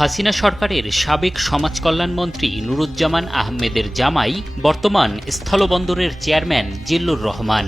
হাসিনা সরকারের সাবেক সমাজ কল্যাণ মন্ত্রী নুরুজ্জামান আহমেদের জামাই বর্তমান স্থলবন্দরের চেয়ারম্যান জিল্লুর রহমান।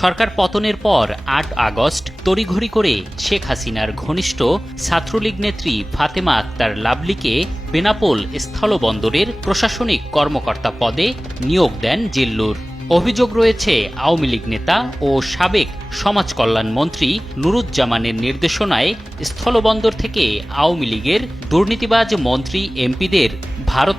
সরকার পতনের পর আট আগস্ট তড়িঘড়ি করে শেখ হাসিনার ঘনিষ্ঠ ছাত্রলীগ নেত্রী ফাতেমা আক্তার লাভলিকে বেনাপোল স্থলবন্দরের প্রশাসনিক কর্মকর্তা পদে নিয়োগ দেন জিল্লুর। অভিযোগ রয়েছে, আওয়ামী লীগ নেতা ও সাবেক সমাজ কল্যাণ মন্ত্রী নুরুজ্জামানের নির্দেশনায় স্থলবন্দর থেকে আওয়ামী লীগের দুর্নীতিবাজ মন্ত্রী এমপিদের ভারত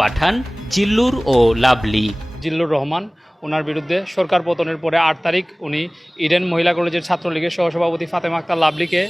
পাঠান জিল্লুর ও লাভলি। জিল্লুর রহমান ওনার বিরুদ্ধে সরকার পতনের পরে আট তারিখ উনি ইডেন মহিলা কলেজের ছাত্রলীগের সহসভাপতি ফাতেমা আক্তার লাভলিকে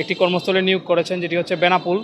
একটি কর্মস্থলে নিয়োগ করেছেন, যেটি হচ্ছে বেনাপুল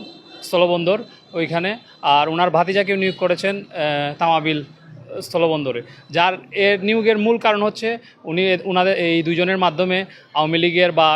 স্থলবন্দর ওইখানে। আর ওনার ভাতিজাকেও নিয়োগ করেছেন তামাবিল স্থলবন্দরে। যার এর নিয়োগের মূল কারণ হচ্ছে উনি ওনাদের এই দুজনের মাধ্যমে আওয়ামী লীগের বা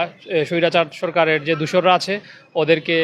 স্বৈরাচার সরকারের যে দূষররা আছে, ওদেরকে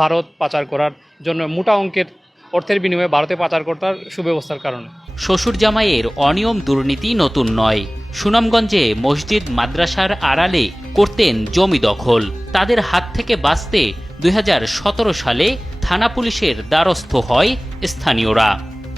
ভারত পাচার করার জন্য মোটা অঙ্কের অর্থের বিনিময়ে ভারতে পাচার করার সুব্যবস্থার কারণে। শ্বশুর জামাইয়ের অনিয়ম দুর্নীতি নতুন নয়। সুনামগঞ্জে মসজিদ, মাদ্রাসার আড়ালে করতেন জমি দখল। তাদের হাত থেকে বাঁচতে দুই হাজার সতেরো সালে থানা পুলিশের দ্বারস্থ হয় স্থানীয়রা।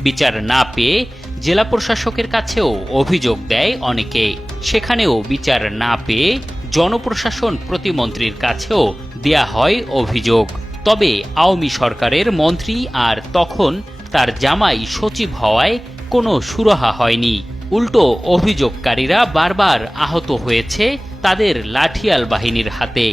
বিচার না পেয়ে জেলা প্রশাসকের কাছেও অভিযোগ দেয় অনেকে। সেখানেও বিচার না পেয়ে জনপ্রশাসন প্রতিমন্ত্রীর কাছেও দেয়া হয় অভিযোগ। তবে আওয়ামী সরকারের মন্ত্রী আর তখন তার জামাই সচিব হওয়ায় কোনো সুরাহা হয়নি। উল্টো অভিযোগকারীরা বারবার আহত হয়েছে তাদের লাঠিয়াল বাহিনীর হাতে।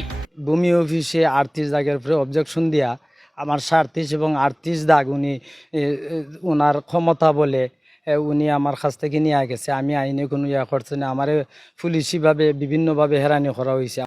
ভূমি অফিসে আটত্রিশ দাগের উপরে অবজেকশন দিয়া আমার সাড়ত্রিশ এবং আটত্রিশ দাগ উনি ওনার ক্ষমতা বলে উনি আমার কাছ থেকে নিয়ে গেছে। আমি আইনে কোনো ইয়া করছি না। আমার পুলিশিভাবে বিভিন্নভাবে হেরানি করা হয়েছে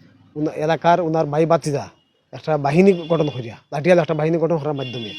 এলাকার ওনার ভাই বাতিদা, একটা বাহিনী গঠন করিয়া, লাঠিয়াল একটা বাহিনী গঠন করার মাধ্যমে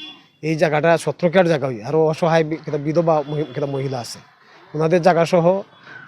এই জায়গাটা সত্রকার জায়গা হই আরও অসহায় বিধবা মহিলা আছে। ওনাদের জায়গা সহ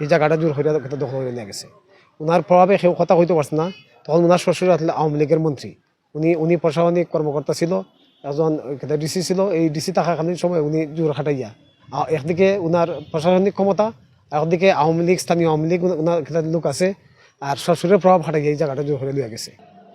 এই জায়গাটা জোর হইয়া দখল করে নিয়ে গেছে। ওনার প্রভাবে কেউ কথা হইতে পারছে না। তখন ওনার শ্বশুর আসলে আওয়ামী লীগের মন্ত্রী। উনি উনি প্রশাসনিক কর্মকর্তা ছিল। একজন ডিসি ছিল। এই ডিসি থাকাকালীন সময় উনি জোর খাটাইয়া একদিকে ওনার প্রশাসনিক ক্ষমতা একদিকে আওয়ামী লীগ স্থানীয় আওয়ামী লীগ ওনার লোক আছে আর শ্বশুরের প্রভাব খাটাইয়া এই জায়গাটা জোর করে গেছে।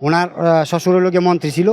ওনার শ্বশুরের লোকে মন্ত্রী ছিল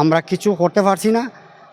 আমরা কিছু করতে পারছি না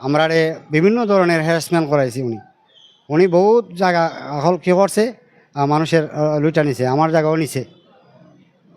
আমরা রে বিভিন্ন ধরনের হ্যারাসমেন্ট করাইছি উনি। উনি বহুত জায়গা হল কী করছে মানুষের লুটা নিছে আমার জায়গাও নিছে।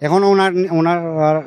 এখনও ওনার ওনার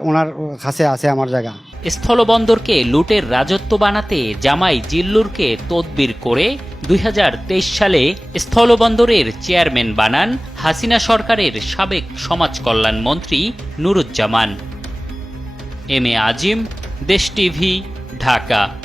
ওনার কাছে আছে আমার জায়গা। স্থলবন্দরকে লুটের রাজত্ব বানাতে জামাই জিল্লুরকে তদবির করে দুই হাজার তেইশ সালে স্থলবন্দরের চেয়ারম্যান বানান হাসিনা সরকারের সাবেক সমাজ কল্যাণ মন্ত্রী নুরুজ্জামান। এম এ আজিম, দেশ টিভি, ঢাকা।